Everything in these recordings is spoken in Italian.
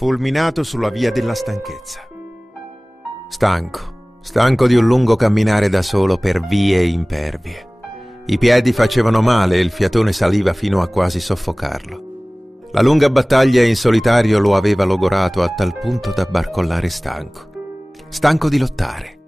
fulminato sulla via della stanchezza. Stanco, stanco di un lungo camminare da solo per vie impervie. I piedi facevano male e il fiatone saliva fino a quasi soffocarlo. La lunga battaglia in solitario lo aveva logorato a tal punto da barcollare stanco. Stanco di lottare.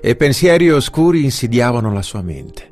E pensieri oscuri insidiavano la sua mente.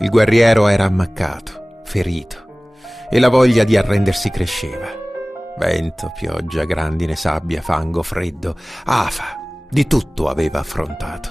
Il guerriero era ammaccato, ferito, e la voglia di arrendersi cresceva. Vento, pioggia, grandine, sabbia, fango, freddo, afa, di tutto aveva affrontato,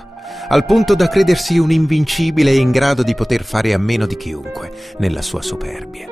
al punto da credersi un invincibile in grado di poter fare a meno di chiunque nella sua superbia.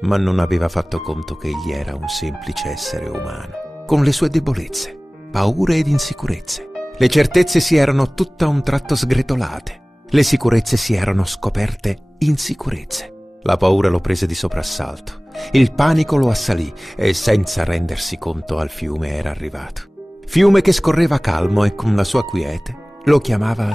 Ma non aveva fatto conto che egli era un semplice essere umano, con le sue debolezze, paure ed insicurezze. Le certezze si erano tutta un tratto sgretolate, le sicurezze si erano scoperte insicurezze. La paura lo prese di soprassalto, il panico lo assalì e senza rendersi conto al fiume era arrivato. Fiume che scorreva calmo e con la sua quiete lo chiamava a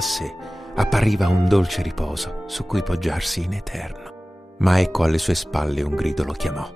sé. Appariva un dolce riposo su cui poggiarsi in eterno. Ma ecco alle sue spalle un grido lo chiamò.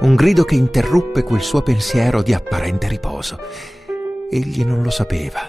Un grido che interruppe quel suo pensiero di apparente riposo. Egli non lo sapeva,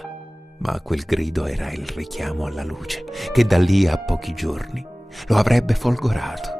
ma quel grido era il richiamo alla luce che da lì a pochi giorni lo avrebbe folgorato.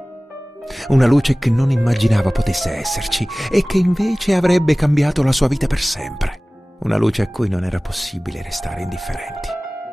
Una luce che non immaginava potesse esserci e che invece avrebbe cambiato la sua vita per sempre. Una luce a cui non era possibile restare indifferenti.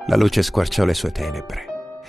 La luce squarciò le sue tenebre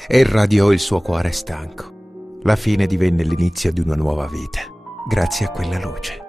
e irradiò il suo cuore stanco. La fine divenne l'inizio di una nuova vita, grazie a quella luce.